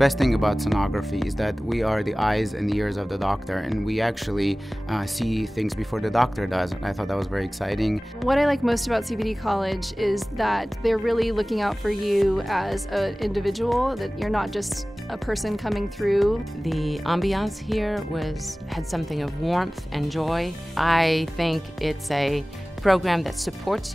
best thing about sonography is that we are the eyes and ears of the doctor, and we actually uh, see things before the doctor does. And I thought that was very exciting. What I like most about CBD College is that they're really looking out for you as an individual, that you're not just a person coming through. The ambiance here was had something of warmth and joy. I think it's a program that supports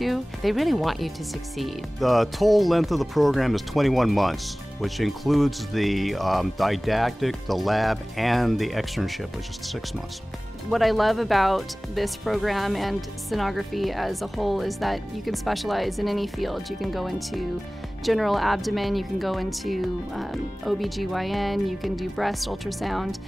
you. They really want you to succeed. The total length of the program is 21 months, which includes the um, didactic, the lab, and the externship, which is six months. What I love about this program and sonography as a whole is that you can specialize in any field. You can go into general abdomen, you can go into um, OBGYN, you can do breast ultrasound.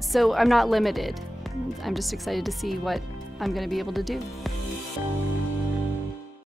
So I'm not limited. I'm just excited to see what I'm going to be able to do. Thank you.